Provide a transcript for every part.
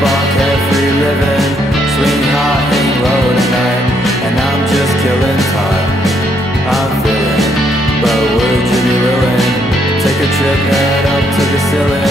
bar, carefree living Swing high, hang low tonight. And I'm just killing time. I'm feeling But would you be willing? Take a trip, head up to the ceiling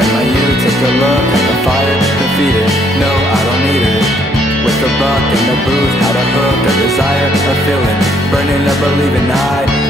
At my youth, take a look at the fire Defeated, no I don't need it. With the buck in the booth, had a hook, a desire, a feeling. Burning up, believing I,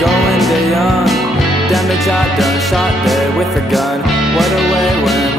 going to young Damage I done, shot there with a gun. What a way when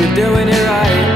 you're doing it right.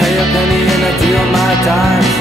Pay a penny and I deal my dimes.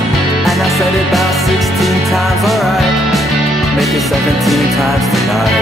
And I said it about 16 times, alright. Make it 17 times tonight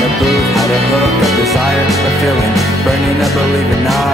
in the booth, had a hook, a desire, a feeling Burning up, believing I,